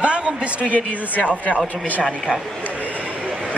Warum bist du hier dieses Jahr auf der Automechaniker?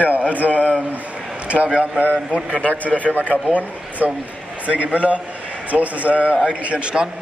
Ja, also ähm, klar, wir haben äh, einen guten Kontakt zu der Firma Carbon, zum Sigi Müller. So ist es äh, eigentlich entstanden.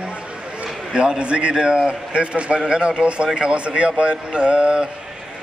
Ja, der Sigi, der hilft uns bei den Rennautos, von den Karosseriearbeiten. Äh,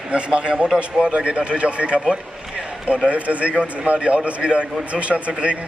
wir machen ja Motorsport, da geht natürlich auch viel kaputt. Und da hilft der Sigi uns immer, die Autos wieder in guten Zustand zu kriegen.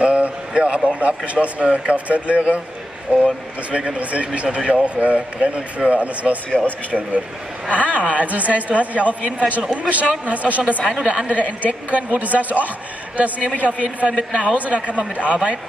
Äh, ja, habe auch eine abgeschlossene Kfz-Lehre und deswegen interessiere ich mich natürlich auch äh, brennend für alles, was hier ausgestellt wird. Ah, also das heißt, du hast dich auch auf jeden Fall schon umgeschaut und hast auch schon das ein oder andere entdecken können, wo du sagst, ach, das nehme ich auf jeden Fall mit nach Hause, da kann man mit arbeiten.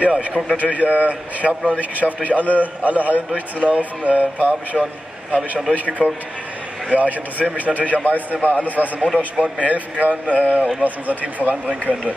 Ja, ich gucke natürlich, äh, ich habe noch nicht geschafft, durch alle, alle Hallen durchzulaufen. Äh, ein paar habe ich, schon, hab ich schon durchgeguckt. Ja, ich interessiere mich natürlich am meisten immer alles, was im Motorsport mir helfen kann äh, und was unser Team voranbringen könnte.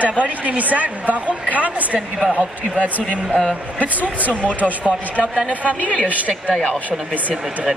Da wollte ich nämlich sagen, warum kam es denn überhaupt über zu dem äh, Bezug zum Motorsport? Ich glaube, deine Familie steckt da ja auch schon ein bisschen mit drin.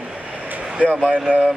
Ja, mein ähm,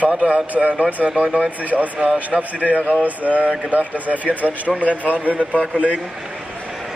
Vater hat äh, 1999 aus einer Schnapsidee heraus äh, gedacht, dass er 24-Stunden-Rennen fahren will mit ein paar Kollegen.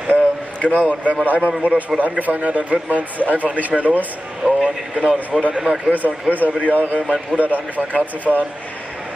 Ähm, genau, und wenn man einmal mit Motorsport angefangen hat, dann wird man es einfach nicht mehr los. Und genau, das wurde dann immer größer und größer über die Jahre. Mein Bruder hat angefangen, Kart zu fahren.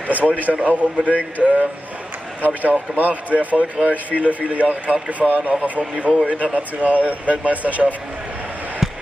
Das wollte ich dann auch unbedingt. Ähm, habe ich da auch gemacht, sehr erfolgreich, viele, viele Jahre Kart gefahren, auch auf hohem Niveau, international, Weltmeisterschaften.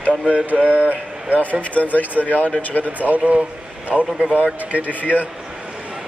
Dann mit äh, ja, 15, 16 Jahren den Schritt ins Auto, Auto gewagt, GT4.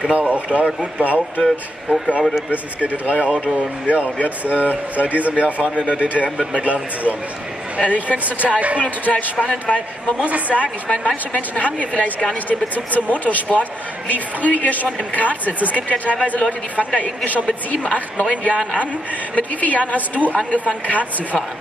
Genau, auch da gut behauptet, hochgearbeitet bis ins GT3-Auto. Und ja, und jetzt äh, seit diesem Jahr fahren wir in der DTM mit McLaren zusammen. Also ich finde es total cool und total spannend, weil man muss es sagen, ich meine, manche Menschen haben hier vielleicht gar nicht den Bezug zum Motorsport, wie früh ihr schon im Kart sitzt. Es gibt ja teilweise Leute, die fangen da irgendwie schon mit sieben, acht, neun Jahren an. Mit wie vielen Jahren hast du angefangen, Kart zu fahren?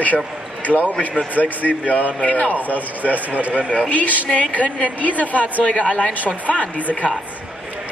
Ich habe glaube ich, mit sechs, sieben Jahren äh, genau. saß ich das erste Mal drin. Ja. Wie schnell können denn diese Fahrzeuge allein schon fahren, diese Cars?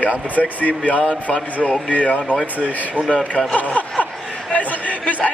Ja, mit sechs, sieben Jahren fahren die so um die ja, 90, 100 km/h.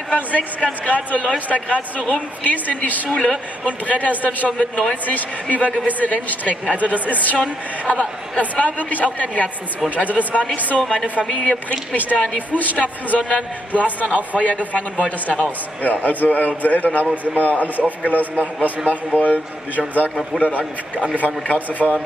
Einfach sechs ganz gerade so, läufst da gerade so rum, gehst in die Schule und bretterst dann schon mit 90 über gewisse Rennstrecken. Also das ist schon, aber das war wirklich auch dein Herzenswunsch. Also das war nicht so, meine Familie bringt mich da in die Fußstapfen, sondern du hast dann auch Feuer gefangen und wolltest da raus. Ja, also äh, unsere Eltern haben uns immer alles offen gelassen, was wir machen wollen. Wie schon gesagt, mein Bruder hat angefangen mit Kart zu fahren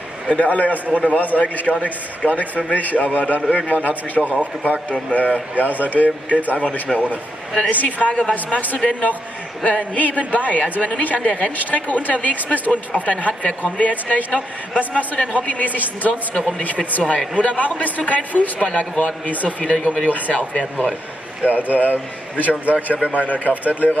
in der allerersten Runde war es eigentlich gar nichts gar für mich, aber dann irgendwann hat es mich doch auch gepackt und äh, ja, seitdem geht es einfach nicht mehr ohne. Dann ist die Frage, was machst du denn noch äh, nebenbei? Also wenn du nicht an der Rennstrecke unterwegs bist und auf dein Handwerk kommen wir jetzt gleich noch, was machst du denn hobbymäßig sonst noch, um dich fit zu halten? Oder warum bist du kein Fußballer geworden, wie es so viele junge Jungs ja auch werden wollen? Ja, also ähm, wie schon gesagt, ich habe ja meine Kfz-Lehre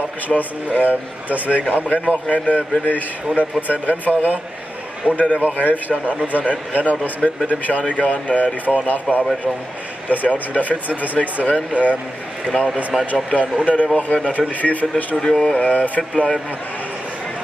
abgeschlossen. Ähm, deswegen am Rennwochenende bin ich 100% Rennfahrer. Unter der Woche helfe ich dann an unseren Rennautos mit, mit den Mechanikern, äh, die Vor- und Nachbearbeitung, dass die Autos wieder fit sind fürs nächste Rennen. Ähm, genau, das ist mein Job dann unter der Woche. Natürlich viel Fitnessstudio, äh, fit bleiben.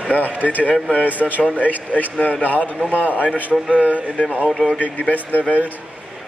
Ja, DTM äh, ist dann schon echt, echt eine, eine harte Nummer. Eine Stunde in dem Auto gegen die Besten der Welt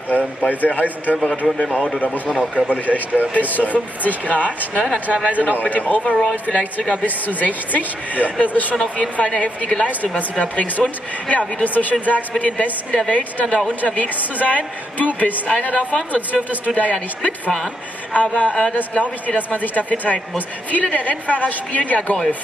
ähm, bei sehr heißen Temperaturen im Auto, da muss man auch körperlich echt. Äh, bis zu 50 Grad, ne? dann teilweise genau, noch mit ja. dem Overall vielleicht sogar bis zu 60. Ja. Das ist schon auf jeden Fall eine heftige Leistung, was du da bringst. Und ja, wie du es so schön sagst, mit den Besten der Welt dann da unterwegs zu sein. Du bist einer davon, sonst dürftest du da ja nicht mitfahren. Aber äh, das glaube ich dir, dass man sich da fit halten muss. Viele der Rennfahrer spielen ja Golf.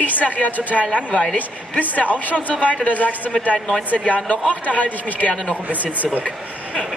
Ich sage ja total langweilig. Bist du auch schon so weit oder sagst du mit deinen 19 Jahren noch, ach, da halte ich mich gerne noch ein bisschen zurück?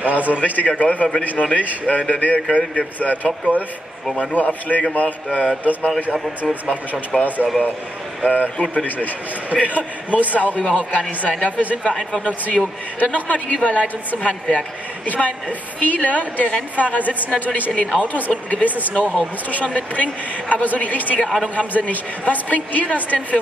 Also ein richtiger Golfer bin ich noch nicht. Äh, in der Nähe Köln gibt es äh, Top Golf, wo man nur Abschläge macht. Äh, das mache ich ab und zu, das macht mir schon Spaß, aber äh, gut bin ich nicht. Ja, muss auch überhaupt gar nicht sein. Dafür sind wir einfach noch zu jung. Dann nochmal die Überleitung zum Handwerk. Ich meine, viele der Rennfahrer sitzen natürlich in den Autos und ein gewisses Know-how musst du schon mitbringen, aber so die richtige Ahnung haben sie nicht. Was bringt dir das denn für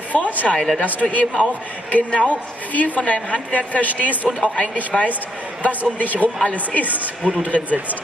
Vorteile, dass du eben auch genau viel von deinem Handwerk verstehst und auch eigentlich weißt, was um dich rum alles ist, wo du drin sitzt?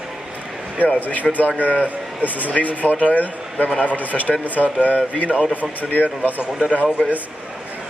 Ja, also ich würde sagen, äh, es ist ein Riesenvorteil, wenn man einfach das Verständnis hat, äh, wie ein Auto funktioniert und was auch unter der Haube ist.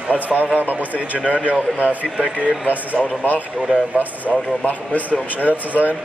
Als Fahrer, man muss den Ingenieuren ja auch immer Feedback geben, was das Auto macht oder was das Auto machen müsste, um schneller zu sein.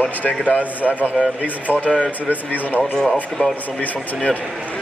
Und ich denke, da ist es einfach ein Riesenvorteil zu wissen, wie so ein Auto aufgebaut ist und wie es funktioniert.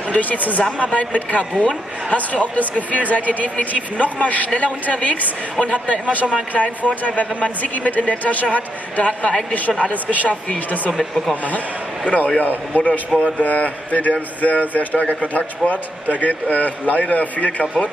Und durch die Zusammenarbeit mit Carbon hast du auch das Gefühl, seid ihr definitiv noch mal schneller unterwegs und habt da immer schon mal einen kleinen Vorteil, weil wenn man Siggi mit in der Tasche hat, da hat man eigentlich schon alles geschafft, wie ich das so mitbekomme. Hm? Genau, ja. Motorsport, äh, DTM ist ein sehr, sehr starker Kontaktsport. Da geht äh, leider viel kaputt.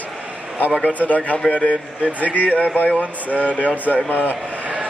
Aber Gott sei Dank haben wir den, den Siggi äh, bei uns, äh, der uns da immer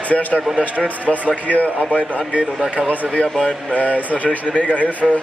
sehr stark unterstützt, was Lackierarbeiten angeht oder Karosseriearbeiten. Äh, ist natürlich eine mega Hilfe.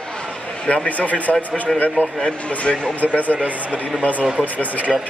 Wir haben nicht so viel Zeit zwischen den Rennwochenenden, deswegen umso besser, dass es mit Ihnen immer so kurzfristig klappt.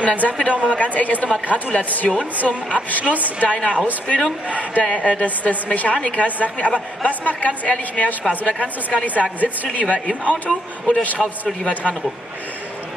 Und dann sag mir doch mal ganz ehrlich erst nochmal Gratulation zum Abschluss deiner Ausbildung der, äh, des, des Mechanikers. Sag mir aber, was macht ganz ehrlich mehr Spaß? Oder kannst du es gar nicht sagen? Sitzt du lieber im Auto oder schraubst du lieber dran rum?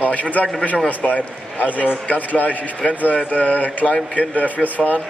Oh, ich würde sagen, eine Mischung aus beiden. Also ganz klar, ich, ich brenne seit äh, kleinem Kind äh, fürs Fahren.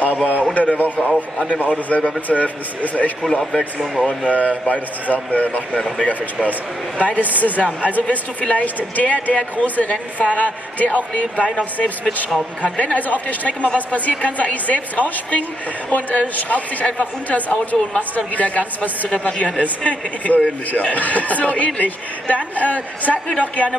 Aber unter der Woche auch an dem Auto selber mitzuhelfen, ist, ist eine echt coole Abwechslung und äh, beides zusammen äh, macht mir einfach mega viel Spaß. Beides zusammen. Also bist du vielleicht der, der große Rennfahrer, der auch nebenbei noch selbst mitschrauben kann. Wenn also auf der Strecke mal was passiert, kannst du eigentlich selbst rausspringen und äh, schraubst dich einfach unter das Auto und machst dann wieder ganz, was zu reparieren ist. so ähnlich, ja. so ähnlich. Dann äh, sag mir doch gerne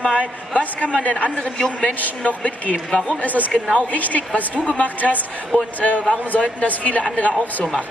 mal, was kann man denn anderen jungen Menschen noch mitgeben? Warum ist es genau richtig, was du gemacht hast und äh, warum sollten das viele andere auch so machen?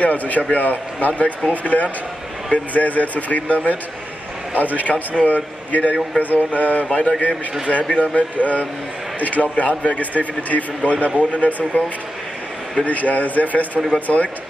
Ja, also ich habe ja einen Handwerksberuf gelernt, bin sehr, sehr zufrieden damit. Also ich kann es nur jeder jungen Person äh, weitergeben. Ich bin sehr happy damit. Ähm, ich glaube, der Handwerk ist definitiv ein goldener Boden in der Zukunft. Bin ich äh, sehr fest von überzeugt.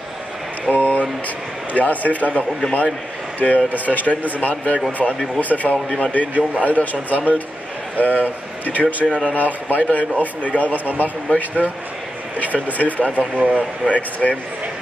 Und ja, es hilft einfach ungemein. Der, das Verständnis im Handwerk und vor allem die Berufserfahrung, die man dem jungen Alter schon sammelt. Äh, die Türen stehen ja danach weiterhin offen, egal was man machen möchte ich finde, es hilft einfach nur, nur extrem,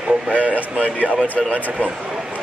um äh, erstmal in die Arbeitswelt reinzukommen.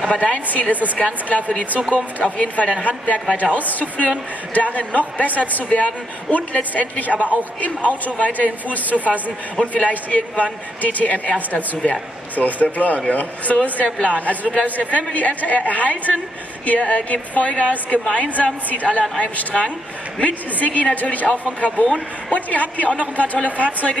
Aber dein Ziel ist es ganz klar für die Zukunft, auf jeden Fall dein Handwerk weiter auszuführen, darin noch besser zu werden und letztendlich aber auch im Auto weiterhin Fuß zu fassen und vielleicht irgendwann DTM-Erster zu werden. So ist der Plan, ja. So ist der Plan. Also du bleibst der Family erhalten, ihr äh, gebt Vollgas gemeinsam, zieht alle an einem Strang. Mit Siggi natürlich auch von Carbon. Und ihr habt hier auch noch ein paar tolle Fahrzeuge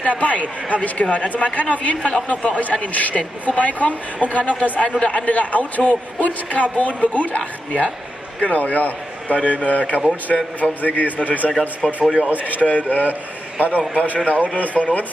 dabei, habe ich gehört. Also man kann auf jeden Fall auch noch bei euch an den Ständen vorbeikommen und kann noch das ein oder andere Auto und Carbon begutachten, ja? Genau, ja. Bei den äh, Carbon-Ständen vom Siggi ist natürlich sein ganzes Portfolio ausgestellt. Äh, hat auch ein paar schöne Autos von uns,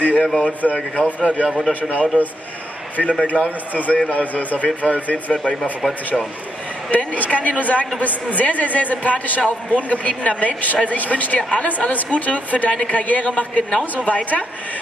die er bei uns äh, gekauft hat. Ja, wunderschöne Autos. Viele McLarens zu sehen, also ist auf jeden Fall sehenswert, bei ihm mal vorbeizuschauen. Ben, ich kann dir nur sagen, du bist ein sehr, sehr, sehr sympathischer, auf dem Boden gebliebener Mensch. Also ich wünsche dir alles, alles Gute für deine Karriere. Mach genauso weiter.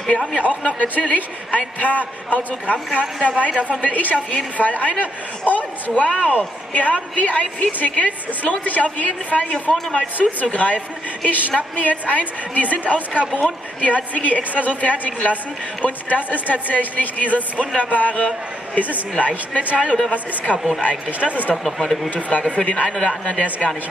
Wir haben ja auch noch natürlich ein paar Autogrammkarten dabei. Davon will ich auf jeden Fall eine. Und wow, wir haben VIP-Tickets. Es lohnt sich auf jeden Fall, hier vorne mal zuzugreifen. Ich schnapp mir jetzt eins. Die sind aus Carbon. Die hat Sigi extra so fertigen lassen. Und das ist tatsächlich dieses wunderbare ist es ein Leichtmetall oder was ist Carbon eigentlich? Das ist doch nochmal eine gute Frage für den einen oder anderen, der es gar nicht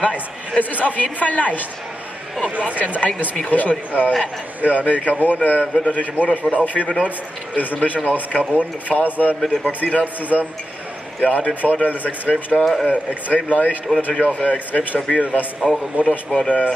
weiß. Es ist auf jeden Fall leicht. Oh, du hast ja ein eigenes Mikro, Entschuldigung. Ja, äh, ja nee, Carbon äh, wird natürlich im Motorsport auch viel benutzt. Ist eine Mischung aus Carbonfasern mit Epoxidharz zusammen. Ja, hat den Vorteil, ist extrem, äh, extrem leicht und natürlich auch äh, extrem stabil, was auch im Motorsport äh,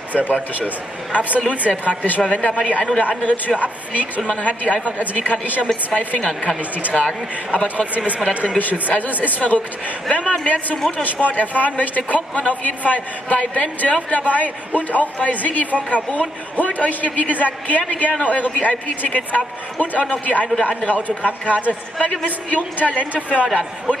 sehr praktisch ist. Absolut sehr praktisch, weil wenn da mal die ein oder andere Tür abfliegt und man hat die einfach, also die kann ich ja mit zwei Fingern kann ich die tragen, aber trotzdem ist man da drin geschützt. Also es ist verrückt. Wenn man mehr zum Motorsport erfahren möchte, kommt man auf jeden Fall bei Ben Dörf dabei und auch bei Siggi von Carbon. Holt euch hier, wie gesagt, gerne, gerne eure VIP-Tickets ab und auch noch die ein oder andere Autogrammkarte, weil wir müssen jungen Talente fördern. Und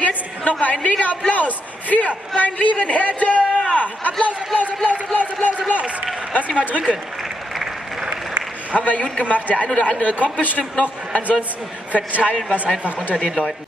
jetzt nochmal ein mega Applaus für meinen lieben Herr. Applaus, Applaus, Applaus, Applaus, Applaus, Applaus. Lass mich mal drücken. Haben wir gut gemacht. Der ein oder andere kommt bestimmt noch. Ansonsten verteilen wir es einfach unter den Leuten.